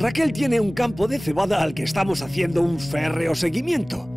Raquel tiene un campo de cebada al que estamos haciendo un férreo seguimiento.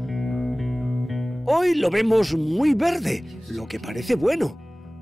Hoy lo vemos muy verde, lo que parece bueno.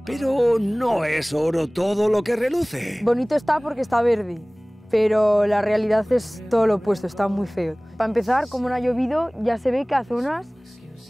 Pero no es oro todo lo que reluce. Bonito está porque está verde, pero la realidad es todo lo opuesto, está muy feo. Para empezar, como no ha llovido, ya se ve que a zonas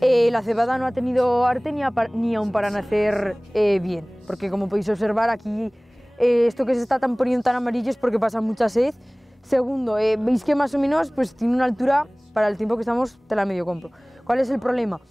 eh, la cebada no ha tenido arte ni, ni aún para nacer eh, bien, porque como podéis observar aquí, eh, esto que se está tan poniendo tan amarillo es porque pasa mucha sed. Segundo, veis que más o menos pues, tiene una altura, para el tiempo que estamos, te la medio compro. ¿Cuál es el problema?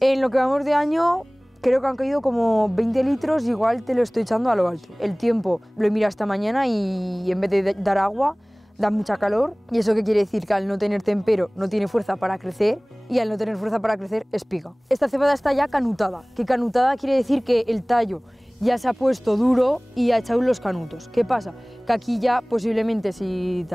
En lo que vamos de año, creo que han caído como 20 litros igual te lo estoy echando a lo alto. El tiempo lo he mirado esta mañana y en vez de dar agua, da mucha calor y eso qué quiere decir que al no tener tempero no tiene fuerza para crecer y al no tener fuerza para crecer espiga. Esta cebada está ya canutada, que canutada quiere decir que el tallo ya se ha puesto duro y ha echado los canutos. ¿Qué pasa? Que aquí ya posiblemente si te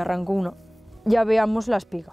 arranco una, ya veamos la espiga.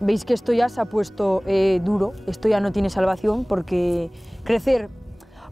Veis que esto ya se ha puesto eh, duro, esto ya no tiene salvación porque crecer,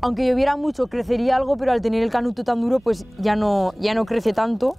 aunque lloviera mucho, crecería algo, pero al tener el canuto tan duro, pues ya no, ya no crece tanto.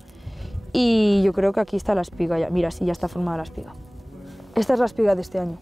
Y yo creo que aquí está la espiga ya. Mira, sí, ya está formada la espiga. Esta es la espiga de este año.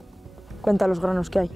Cuenta los granos que hay.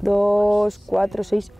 Dos, cuatro, seis,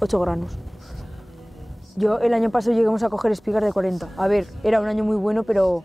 ocho granos. Yo el año pasado llegamos a coger espigas de 40. A ver, era un año muy bueno, pero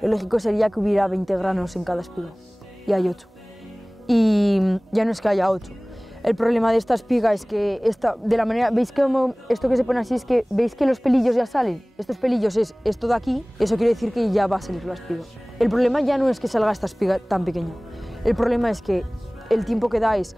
lo lógico sería que hubiera 20 granos en cada espiga. Y hay 8. Y ya no es que haya 8, el problema de esta espiga es que esta, de la manera, veis que esto que se pone así es que veis que los pelillos ya salen. Estos pelillos es esto de aquí, eso quiere decir que ya va a salir la espiga. El problema ya no es que salga esta espiga tan pequeña. El problema es que el tiempo que dais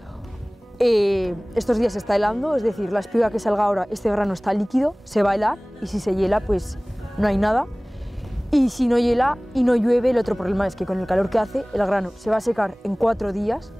eh, estos días se está helando, es decir, la espiga que salga ahora, este grano está líquido, se va a helar y si se hiela pues no hay nada. Y si no hiela y no llueve, el otro problema es que con el calor que hace, el grano se va a secar en cuatro días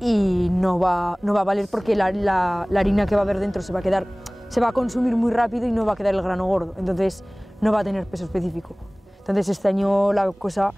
y no va, no va a valer porque la, la, harina que va a haber dentro se va a quedar, se va a consumir muy rápido y no va a quedar el grano gordo, entonces no va a tener peso específico. Entonces este año la cosa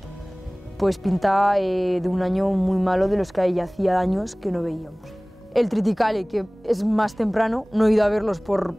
pues pinta eh, de un año muy malo de los que ya hacía años que no veíamos. El triticale, que es más temprano, no he ido a verlos por,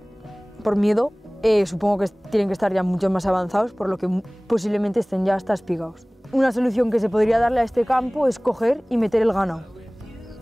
por miedo, eh, supongo que tienen que estar ya mucho más avanzados, por lo que posiblemente estén ya hasta espigados. Una solución que se podría darle a este campo es coger y meter el ganado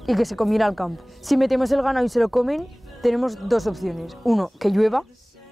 y que se comiera al campo. Si metemos el ganado y se lo comen, tenemos dos opciones. Uno, que llueva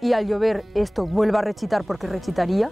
y al llover esto vuelva a rechitar porque rechitaría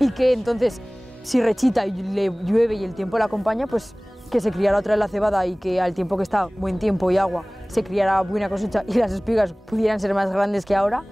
y que entonces si rechita y le llueve y el tiempo la acompaña, pues que se criara otra vez la cebada y que al tiempo que está buen tiempo y agua se criara buena cosecha y las espigas pudieran ser más grandes que ahora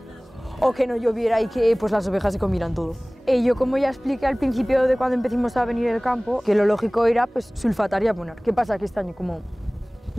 o que no lloviera y que pues las ovejas se comieran todo. Y yo como ya expliqué al principio de cuando empezamos a venir el campo, que lo lógico era pues sulfatar y abonar. ¿Qué pasa que este año como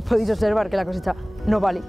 podéis observar que la cosecha no vale,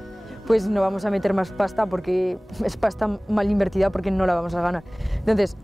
pues no vamos a meter más pasta porque es pasta mal invertida porque no la vamos a ganar. Entonces,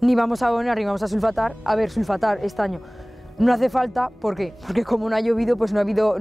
ni vamos a abonar ni vamos a sulfatar. A ver, sulfatar este año no hace falta, ¿por qué? Porque como no ha llovido, pues no ha habido,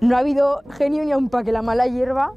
no ha habido genio ni aun para que la mala hierba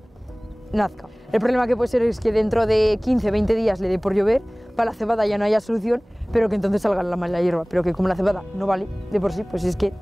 nazca. El problema que puede ser es que dentro de 15, 20 días le dé por llover, para la cebada ya no haya solución, pero que entonces salga la mala hierba. Pero que como la cebada no vale de por sí, pues es que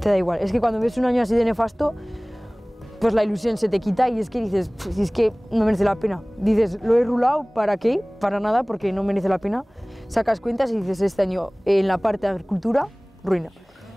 te da igual. Es que cuando ves un año así de nefasto, pues la ilusión se te quita y es que dices, pues es que no merece la pena. Dices, lo he rulado, ¿para qué? Para nada, porque no merece la pena. Sacas cuentas y dices, este año en la parte de agricultura, ruina.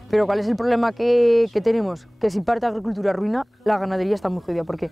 Pero ¿cuál es el problema que, tenemos? Que si parte de agricultura ruina, la ganadería está muy jodida, porque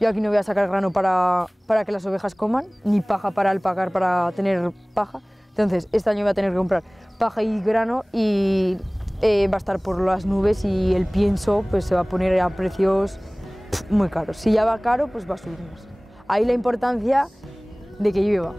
yo aquí no voy a sacar grano para, para que las ovejas coman, ni paja para alpagar para tener paja. Entonces, este año voy a tener que comprar paja y grano y eh, va a estar por las nubes y el pienso pues, se va a poner a precios muy caro. Si ya va caro, pues va a subir más. Ahí la importancia de que llueva.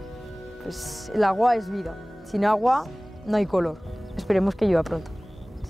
Pues el agua es vida. Sin agua no hay color. Esperemos que llueva pronto.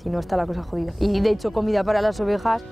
Si no, está la cosa jodida. Y de hecho, comida para las ovejas.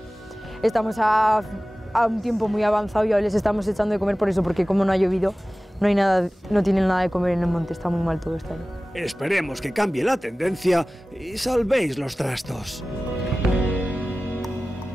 Estamos a, a un tiempo muy avanzado y ahora les estamos echando de comer por eso, porque como no ha llovido, no, hay nada, no tienen nada de comer en el monte. Está muy mal todo este año. Esperemos que cambie la tendencia y salvéis los trastos.